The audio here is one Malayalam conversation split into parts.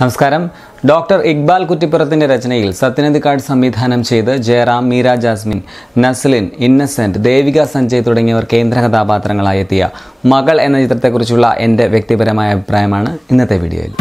നമസ്കാരം. ഡോക്ടർ ഇക്ബാൽ കുറ്റിപ്പുറത്തിന്റെ രചനയിൽ സത്യനന്ദിക്കാട് സംവിധാനം ചെയ്ത് ജയറാം മീര ജാസ്മിൻ നസ്ലിൻ ഇന്നസെന്റ് ദേവിക സഞ്ജയ് തുടങ്ങിയവർ കേന്ദ്ര കഥാപാത്രങ്ങളായി എത്തിയ മകൾ എന്ന ചിത്രത്തെക്കുറിച്ചുള്ള എന്റെ വ്യക്തിപരമായ അഭിപ്രായമാണ് ഇന്നത്തെ വീഡിയോയിൽ.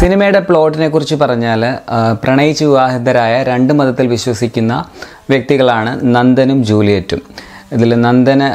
സിനിമയുടെ പ്ലോട്ടിനെ കുറിച്ച് പറഞ്ഞാൽ പ്രണയിച്ച് വിവാഹിതരായ രണ്ട് മതത്തിൽ വിശ്വസിക്കുന്ന വ്യക്തികളാണ് നന്ദനും ജൂലിയറ്റും. ഇതിൽ നന്ദന്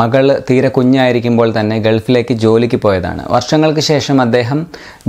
മകൾ തീരെ കുഞ്ഞായിരിക്കുമ്പോൾ തന്നെ ഗൾഫിലേക്ക് ജോലിക്ക് പോയതാണ്. വർഷങ്ങൾക്ക് ശേഷം അദ്ദേഹം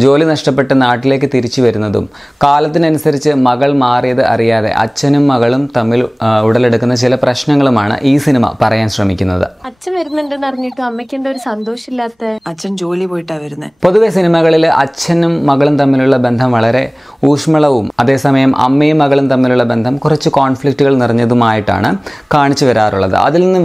ജോലി നഷ്ടപ്പെട്ട് നാട്ടിലേക്ക് തിരിച്ചു വരുന്നതും കാലത്തിനനുസരിച്ച് മകൾ മാറിയത് അറിയാതെ അച്ഛനും മകളും തമ്മിൽ ഉടലെടുക്കുന്ന ചില പ്രശ്നങ്ങളുമാണ് ഈ സിനിമ പറയാൻ ശ്രമിക്കുന്നത്. അച്ഛൻ വരുന്നുണ്ടെന്ന് അറിഞ്ഞിട്ട് അമ്മയ്ക്ക് എന്താ ഒരു സന്തോഷമില്ലാത്ത അച്ഛൻ ജോലി പോയിട്ടാ വരുന്നത് പൊതുവെ സിനിമകളിൽ അച്ഛനും മകളും തമ്മിലുള്ള ബന്ധം വളരെ ഊഷ്മളവും അതേസമയം അമ്മയും മകളും തമ്മിലുള്ള ബന്ധം കുറച്ച് കോൺഫ്ലിക്റ്റുകൾ നിറഞ്ഞതുമായിട്ടാണ് കാണിച്ചു വരാറുള്ളത്. അതിൽ നിന്ന്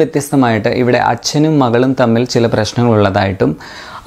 വ്യത്യസ്തമായിട്ട് ഇവിടെ അച്ഛനും മകളും തമ്മിൽ ചില പ്രശ്നങ്ങളുള്ളതായിട്ടും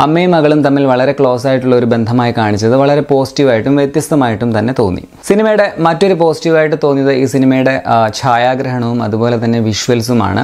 അമ്മയും മകളും തമ്മിൽ വളരെ ക്ലോസ് ആയിട്ടുള്ള ഒരു ബന്ധമായി കാണിച്ചത് വളരെ പോസിറ്റീവായിട്ടും വ്യത്യസ്തമായിട്ടും തന്നെ തോന്നി. സിനിമയുടെ മറ്റൊരു പോസിറ്റീവായിട്ട് തോന്നിയത് ഈ സിനിമയുടെ ഛായാഗ്രഹണവും അതുപോലെ തന്നെ വിഷ്വൽസുമാണ്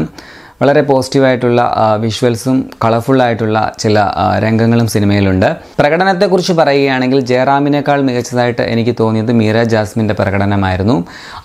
വളരെ പോസിറ്റീവായിട്ടുള്ള വിഷ്വൽസും കളർഫുള്ളായിട്ടുള്ള ചില രംഗങ്ങളും സിനിമയിലുണ്ട്. പ്രകടനത്തെക്കുറിച്ച് പറയുകയാണെങ്കിൽ ജയറാമിനേക്കാൾ മികച്ചതായിട്ട് എനിക്ക് തോന്നിയത് മീര ജാസ്മിന്റെ പ്രകടനമായിരുന്നു.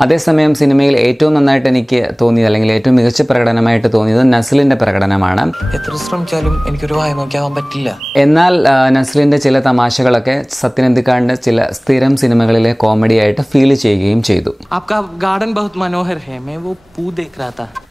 അതേസമയം സിനിമയിൽ ഏറ്റവും നന്നായിട്ട് എനിക്ക് തോന്നിയത് അല്ലെങ്കിൽ ഏറ്റവും മികച്ച പ്രകടനമായിട്ട് തോന്നിയത് നസ്ലിന്റെ പ്രകടനമാണ്. എത്ര ശ്രമിച്ചാലും എനിക്കൊരു വായ്മയ്ക്കാൻ പറ്റില്ല. എന്നാൽ നസ്ലിന്റെ ചില തമാശകളൊക്കെ സത്യനന്ദിക്കാടിന്റെ ചില സ്ഥിരം സിനിമകളിലെ കോമഡി ആയിട്ട് ഫീൽ ചെയ്യുകയും ചെയ്തു.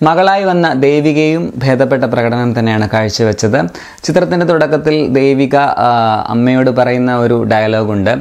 മകളായി വന്ന ദേവിക ദേവികയും ഭേദപ്പെട്ട പ്രകടനം തന്നെയാണ് കാഴ്ചവെച്ചത്. ചിത്രത്തിന്റെ തുടക്കത്തിൽ ദേവിക അമ്മയോട് പറയുന്ന ഒരു ഡയലോഗുണ്ട്.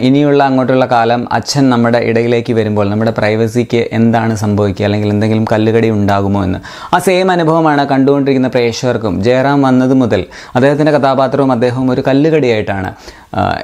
ഇനിയുള്ള അങ്ങോട്ടുള്ള കാലം അച്ഛൻ നമ്മുടെ ഇടയിലേക്ക് വരുമ്പോൾ നമ്മുടെ പ്രൈവസിക്ക് എന്താണ് സംഭവിക്കുക? അല്ലെങ്കിൽ എന്തെങ്കിലും കല്ലുകടി ഉണ്ടാകുമോ എന്ന്. ആ സെയിം അനുഭവമാണ് കണ്ടുകൊണ്ടിരിക്കുന്ന പ്രേക്ഷകർക്കും. ജയറാം വന്നത് മുതൽ അദ്ദേഹത്തിന്റെ കഥാപാത്രവും അദ്ദേഹവും ഒരു കല്ലുകടിയായിട്ടാണ്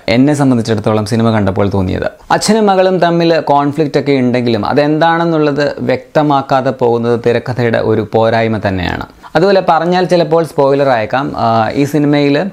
എന്നെ സംബന്ധിച്ചിടത്തോളം സിനിമ കണ്ടപ്പോൾ തോന്നിയത്. അച്ഛനും മകളും തമ്മിൽ കോൺഫ്ലിക്റ്റ് ഒക്കെ ഉണ്ടെങ്കിലും അതെന്താണെന്നുള്ളത് വ്യക്തമാക്കാതെ പോകുന്നത് തിരക്കഥയുടെ ഒരു പോരായ്മ തന്നെയാണ്. അതുപോലെ പറഞ്ഞാൽ ചിലപ്പോൾ സ്പോയിലർ ആയേക്കാം. ഈ സിനിമയിൽ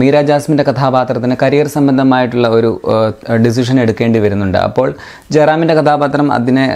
മീര ജാസ്മിന്റെ കഥാപാത്രത്തിന് കരിയർ സംബന്ധമായിട്ടുള്ള ഒരു ഡിസിഷൻ എടുക്കേണ്ടി വരുന്നുണ്ട്. അപ്പോൾ ജയറാമിന്റെ കഥാപാത്രം അതിനെ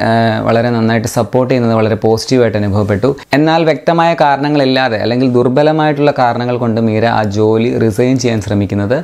വളരെ നന്നായിട്ട് സപ്പോർട്ട് ചെയ്യുന്നത് വളരെ പോസിറ്റീവായിട്ട് അനുഭവപ്പെട്ടു. എന്നാൽ വ്യക്തമായ കാരണങ്ങളില്ലാതെ അല്ലെങ്കിൽ ദുർബലമായിട്ടുള്ള കാരണങ്ങൾ കൊണ്ട് മീര ആ ജോലി റിസൈൻ ചെയ്യാൻ ശ്രമിക്കുന്നത്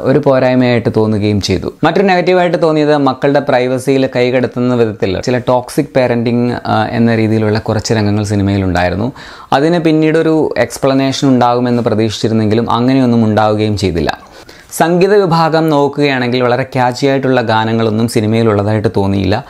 ഒരു പോരായ്മയായിട്ട് തോന്നുകയും ചെയ്തു. മറ്റൊരു നെഗറ്റീവായിട്ട് തോന്നിയത് മക്കളുടെ പ്രൈവസിയിൽ കൈകടത്തുന്ന വിധത്തിൽ ചില ടോക്സിക് പാരന്റിങ് എന്ന രീതിയിലുള്ള കുറച്ച് രംഗങ്ങൾ സിനിമയിലുണ്ടായിരുന്നു അതിന് പിന്നീടൊരു എക്സ്പ്ലനേഷൻ ഉണ്ടാകുമെന്ന് പ്രതീക്ഷിച്ചിരുന്നെങ്കിലും അങ്ങനെയൊന്നും ഉണ്ടാവുകയും ചെയ്തില്ല. സംഗീത വിഭാഗം നോക്കുകയാണെങ്കിൽ വളരെ ക്യാച്ചി ആയിട്ടുള്ള ഗാനങ്ങളൊന്നും സിനിമയിലുള്ളതായിട്ട് തോന്നിയില്ല.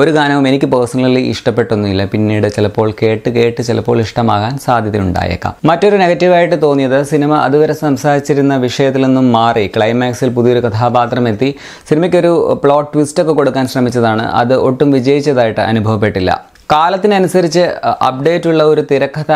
ഒരു ഗാനവും എനിക്ക് പേഴ്സണലി ഇഷ്ടപ്പെട്ടൊന്നുമില്ല. പിന്നീട് ചിലപ്പോൾ കേട്ട് കേട്ട് ചിലപ്പോൾ ഇഷ്ടമാകാൻ സാധ്യതയുണ്ടായേക്കാം. മറ്റൊരു നെഗറ്റീവായിട്ട് തോന്നിയത് സിനിമ അതുവരെ സംസാരിച്ചിരുന്ന വിഷയത്തിൽ നിന്നും മാറി. ക്ലൈമാക്സിൽ പുതിയൊരു കഥാപാത്രം എത്തി. സിനിമയ്ക്കൊരു പ്ലോട്ട് ട്വിസ്റ്റ് ഒക്കെ കൊടുക്കാൻ ശ്രമിച്ചതാണ്. അത് ഒട്ടും വിജയിച്ചതായിട്ട് അനുഭവപ്പെട്ടില്ല. കാലത്തിനനുസരിച്ച് അപ്ഡേറ്റ് ഉള്ള ഒരു തിരക്കഥ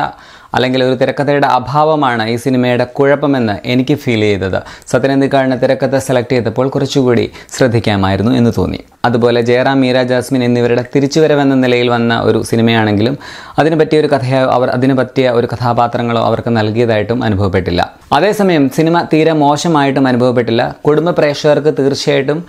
അല്ലെങ്കിൽ ഒരു തിരക്കഥയുടെ അഭാവമാണ് ഈ സിനിമയുടെ കുഴപ്പമെന്ന് എനിക്ക് ഫീൽ ചെയ്തത്. സത്യനന്ദിക്കാടിനെ തിരക്കഥ സെലക്ട് ചെയ്തപ്പോൾ കുറച്ചുകൂടി ശ്രദ്ധിക്കാമായിരുന്നു എന്ന് തോന്നി. അതുപോലെ ജയറാം മീര ജാസ്മിൻ എന്നിവരുടെ തിരിച്ചുവരവെന്ന നിലയിൽ വന്ന ഒരു സിനിമയാണെങ്കിലും അതിന് പറ്റിയ ഒരു കഥയോ അവർ അതിന് പറ്റിയ ഒരു കഥാപാത്രങ്ങളോ അവർക്ക് നൽകിയതായിട്ടും അനുഭവപ്പെട്ടില്ല. അതേസമയം സിനിമ തീരെ മോശമായിട്ടും അനുഭവപ്പെട്ടില്ല. കുടുംബ പ്രേക്ഷകർക്ക് തീർച്ചയായിട്ടും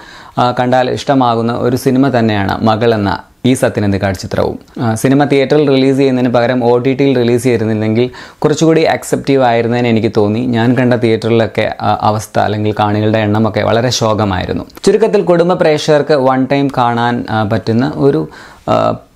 കണ്ടാൽ ഇഷ്ടമാകുന്ന ഒരു സിനിമ തന്നെയാണ് മകൾ എന്ന ഈ സത്യനന്ദിക്കാട് ചിത്രവും സിനിമ തിയേറ്ററിൽ റിലീസ് ചെയ്യുന്നതിന് പകരം ഒ ടി ടിയിൽ റിലീസ് ചെയ്തിരുന്നില്ലെങ്കിൽ കുറച്ചുകൂടി അക്സെപ്റ്റീവ് ആയിരുന്നതിന് എനിക്ക് തോന്നി. ഞാൻ കണ്ട തിയേറ്ററിലൊക്കെ അവസ്ഥ അല്ലെങ്കിൽ കാണികളുടെ എണ്ണമൊക്കെ വളരെ ശോകമായിരുന്നു. ചുരുക്കത്തിൽ കുടുംബ പ്രേക്ഷകർക്ക് വൺ ടൈം കാണാൻ പറ്റുന്ന ഒരു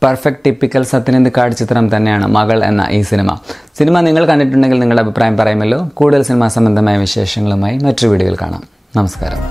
പെർഫെക്റ്റ് ടിപ്പിക്കൽ സത്യനന്ദിക്കാട് ചിത്രം തന്നെയാണ് മകൾ എന്ന ഈ സിനിമ. സിനിമ നിങ്ങൾ കണ്ടിട്ടുണ്ടെങ്കിൽ നിങ്ങളുടെ അഭിപ്രായം പറയുമല്ലോ. കൂടുതൽ സിനിമാ സംബന്ധമായ വിശേഷങ്ങളുമായി മറ്റൊരു വീഡിയോയിൽ കാണാം. നമസ്കാരം.